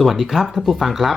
สวัสดีครับท่านผู้ฟังครับ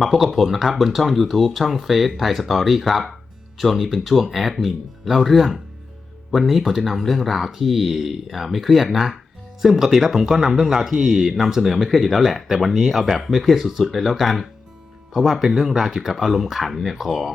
มาพบกับผมนะครับบนช่อง YouTube ช่องเฟซไทยสตอรี่ครับ ช่วงนี้เป็นช่วงแอดมินเล่าเรื่อง วันนี้ผมจะนำเรื่องราวที่ไม่เครียดนะ ซึ่งปกติแล้วผมก็นำเรื่องราวที่นำเสนอไม่เครียดอยู่แล้วแหละ แต่วันนี้เอาแบบไม่เครียดสุดๆเลยแล้วกัน เพราะว่าเป็นเรื่องราวเกี่ยวกับอารมณ์ขันเนี่ยของ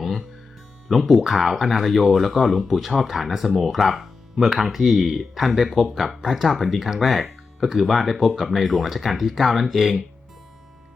หลวงปู่ขาวอนารโย แล้วก็หลวงปู่ชอบฐานสโมครับ เมื่อครั้งที่ท่านได้พบกับพระเจ้าแผ่นดินครั้งแรก ก็คือว่าได้พบกับในหลวงรัชกาลที่ 9 นั่นเอง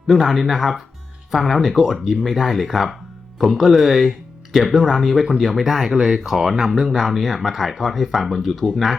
เรื่องราวนี้นะครับ ฟังแล้วเนี่ยก็อดยิ้มไม่ได้เลยครับ ผมก็เลยเก็บเรื่องราวนี้ไว้คนเดียวไม่ได้ก็เลยขอนำเรื่องราวนี้มาถ่ายทอดให้ฟังบน YouTube นะ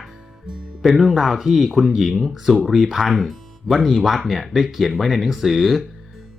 เป็นเรื่องราวที่คุณหญิงสุรีพันธ์วณีวัฒน์เนี่ยได้เขียนไว้ในหนังสือ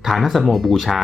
ฐานสโมบูชา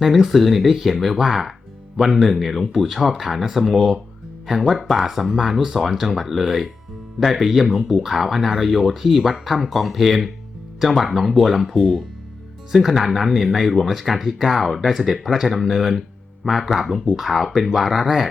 ในหนังสือเนี่ยได้เขียนไว้ว่า วันหนึ่งเนี่ยหลวงปู่ชอบฐานสมโมแห่งวัดป่าสัมมานุสรจังหวัดเลย ได้ไปเยี่ยมหลวงปู่ขาวอนารโยที่วัดถ้ำกองเพนจังหวัดหนองบัวลำพู ซึ่งขณะนั้นเนี่ยในหลวงรัชกาลที่ 9 ได้เสด็จพระราชดำเนิน มากราบหลวงปู่ขาวเป็นวาระแรก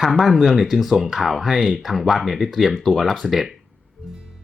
ทางบ้านเมืองเนี่ยจึงส่งข่าวให้ทางวัดเนี่ยได้เตรียมตัวรับเสด็จ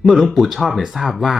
เมื่อหลวงปู่ชอบเนี่ยทราบว่า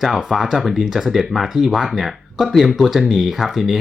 เจ้าฟ้าเจ้าแผ่นดินจะเสด็จมาที่วัดเนี่ยก็เตรียมตัวจะหนีครับทีนี้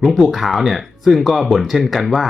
หลวงปู่ขาวเนี่ยซึ่งก็บ่นเช่นกันว่า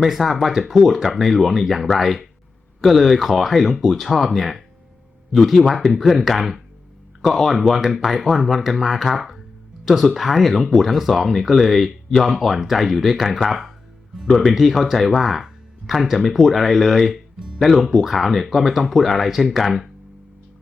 ไม่ทราบว่าจะพูดกับในหลวงเนี่ยอย่างไร ก็เลยขอให้หลวงปู่ชอบเนี่ยอยู่ที่วัดเป็นเพื่อนกัน ก็อ้อนวอนกันไปอ้อนวอนกันมาครับ จนสุดท้ายเนี่ยหลวงปู่ทั้งสองเนี่ยก็เลยยอมอ่อนใจอยู่ด้วยกันครับ โดยเป็นที่เข้าใจว่าท่านจะไม่พูดอะไรเลย และหลวงปู่ขาวเนี่ยก็ไม่ต้องพูดอะไรเช่นกัน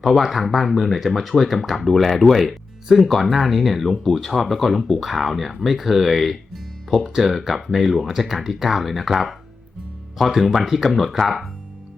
เพราะว่าทางบ้านเมืองเนี่ยจะมาช่วยกำกับดูแลด้วย ซึ่งก่อนหน้านี้เนี่ยหลวงปู่ชอบแล้วก็หลวงปู่ขาวเนี่ยไม่เคย พบเจอกับในหลวงรัชกาลที่ 9 เลยนะครับ พอถึงวันที่กำหนดครับ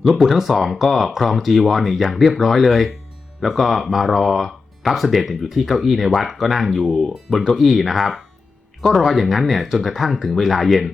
หลวงปู่ทั้งสองก็ครองจีวรเนี่ยอย่างเรียบร้อยเลย แล้วก็มารอ รับเสด็จอยู่ที่เก้าอี้ในวัดก็นั่งอยู่บนเก้าอี้นะครับ ก็รออย่างนั้นเนี่ยจนกระทั่งถึงเวลาเย็น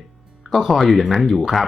ก็คอยอยู่อย่างนั้นอยู่ครับ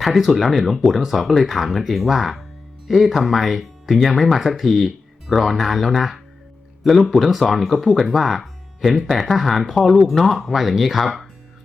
ท้ายที่สุดแล้วเนี่ยหลวงปู่ทั้งสองก็เลยถามกันเองว่า เอ๊ะทำไมถึงยังไม่มาสักทีรอนานแล้วนะ แล้วหลวงปู่ทั้งสองนี่ก็พูดกันว่า เห็นแต่ทหารพ่อลูกเนาะว่าอย่างนี้ครับ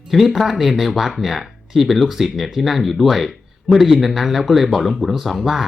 ทีนี้พระเนรในวัดเนี่ยที่เป็นลูกศิษย์เนี่ยที่นั่งอยู่ด้วย เมื่อได้ยินดังนั้นแล้วก็เลยบอกหลวงปู่ทั้งสองว่า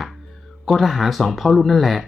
ก็ทหารสองพ่อลูกนั่นแหละ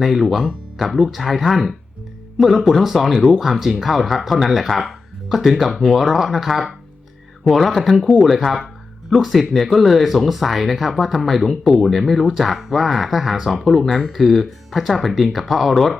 ในหลวงกับลูกชายท่าน เมื่อหลวงปู่ทั้งสองเนี่ยรู้ความจริงเข้าครับเท่านั้นแหละครับ ก็ถึงกับหัวเราะนะครับ หัวเราะกันทั้งคู่เลยครับ ลูกศิษย์เนี่ยก็เลยสงสัยนะครับว่าทำไมหลวงปู่เนี่ยไม่รู้จักว่าทหารสองพ่อลูกนั้นคือพระเจ้าแผ่นดินกับพระอรส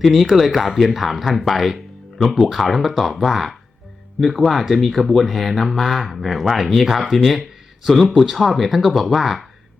ทีนี้ก็เลยกราบเรียนถามท่านไป หลวงปู่ขาวท่านก็ตอบว่า นึกว่าจะมีขบวนแห่นำมาแหมว่าอย่างนี้ครับ ทีนี้ส่วนหลวงปู่ชอบเนี่ยท่านก็บอกว่า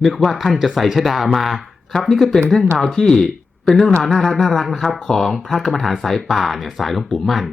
นึกว่าท่านจะใส่ชดามา ครับนี่ก็เป็นเรื่องราวที่เป็นเรื่องราวน่ารักน่ารักนะครับ ของพระกรรมฐานสายป่าเนี่ยสายหลวงปู่มั่น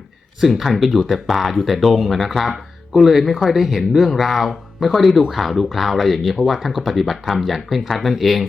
ซึ่งท่านก็อยู่แต่ป่าอยู่แต่ดงนะครับ ก็เลยไม่ค่อยได้เห็นเรื่องราว ไม่ค่อยได้ดูข่าวดูคราวอะไรอย่างนี้เพราะว่าท่านก็ปฏิบัติธรรมอย่างเคร่งครัดนั่นเอง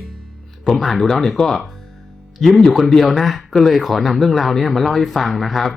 ผมอ่านดูแล้วเนี่ยก็ยิ้มอยู่คนเดียวนะ ก็เลยขอนำเรื่องราวนี้มาเล่าให้ฟังนะครับ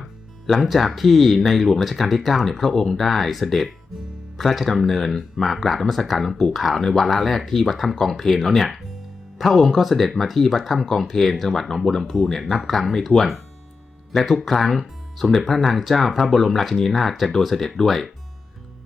หลังจากที่ในหลวงรัชกาลที่9เนี่ยพระองค์ได้เสด็จพระราชดำเนินมากราบนมัสการหลวงปู่ขาวในวาระแรกที่วัดถ้ำกองเพนแล้วเนี่ย ระองค์ก็เสด็จมาที่วัดถ้ำกองเพนจังหวัดหนองบัวลำพูเนี่ยนับครั้งไม่ถ้วน และทุกครั้งสมเด็จพระนางเจ้าพระบรมราชินีนาถจะโดยเสด็จด้วย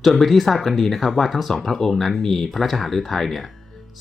จนไปที่ทราบกันดีนะครับว่าทั้งสองพระองค์นั้นมีพระราชหฤทัยเนี่ย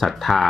ศรัทธา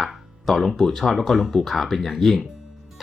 ต่อหลวงปู่ชอบแล้วก็หลวงปู่ขาวเป็นอย่างยิ่ง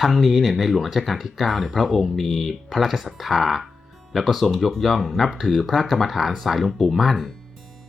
ทั้งนี้เนี่ยในหลวงรัชกาลที่9เนี่ยพระองค์มีพระราชศรัทธา แล้วก็ทรงยกย่องนับถือพระกรรมฐานสายหลวงปู่มั่น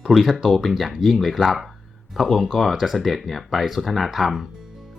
ภูริทัตโตเป็นอย่างยิ่งเลยครับ พระองค์ก็จะเสด็จเนี่ยไปสนทนาธรรม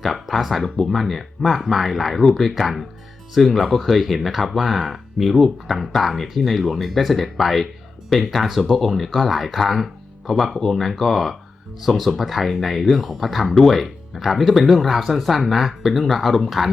กับพระสายหลวงปู่มั่นเนี่ยมากมายหลายรูปด้วยกัน ซึ่งเราก็เคยเห็นนะครับว่ามีรูปต่างๆเนี่ยที่ในหลวงเนี่ยได้เสด็จไป เป็นการสวมพระองค์เนี่ยก็หลายครั้ง เพราะว่าพระองค์นั้นก็ทรงสมพระทัยในเรื่องของพระธรรมด้วยนะครับนี่ก็เป็นเรื่องราวสั้นๆนะเป็นเรื่องราวอารมณ์ขัน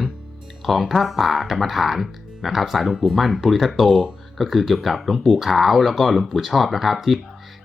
ของพระป่ากรรมฐานนะครับสายหลวงปู่มั่นภูริทัตโต ก็คือเกี่ยวกับหลวงปู่ขาวแล้วก็หลวงปู่ชอบนะครับที่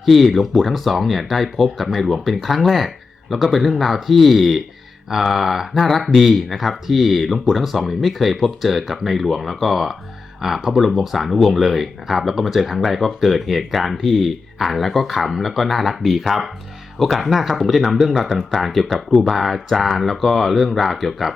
ที่หลวงปู่ทั้งสองเนี่ยได้พบกับในหลวงเป็นครั้งแรก แล้วก็เป็นเรื่องราวที่ น่ารักดีนะครับที่หลวงปู่ทั้งสองนี่ไม่เคยพบเจอกับในหลวงแล้วก็พระบรมวงศานุวงศ์เลยนะครับแล้วก็มาเจอครั้งแรกก็เกิดเหตุการณ์ที่อ่านแล้วก็ขำแล้วก็น่ารักดีครับ โอกาสหน้าครับผมก็จะนำเรื่องราวต่างๆ เกี่ยวกับครูบาอาจารย์ แล้วก็เรื่องราวเกี่ยวกับ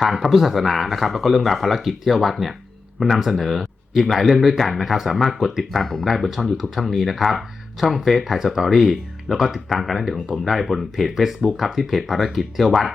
ทางพระพุทธศาสนานะครับ แล้วก็เรื่องราวภารกิจเที่ยววัดเนี่ยมานำเสนออีกหลายเรื่องด้วยกันนะครับ สามารถกดติดตามผมได้บนช่อง YouTube ช่องนี้นะครับ ช่องเฟซไทยสตอรี่แล้วก็ติดตามการเล่นเดี่ยวของผมได้บนเพจ Facebook ครับที่เพจภารกิจเที่ยววัด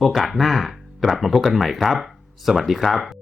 โอกาสหน้ากลับมาพบกันใหม่ครับ สวัสดีครับ